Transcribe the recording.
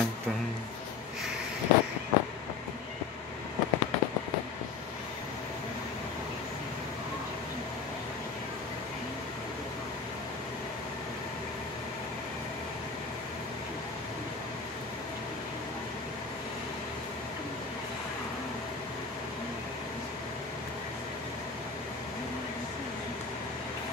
time for him.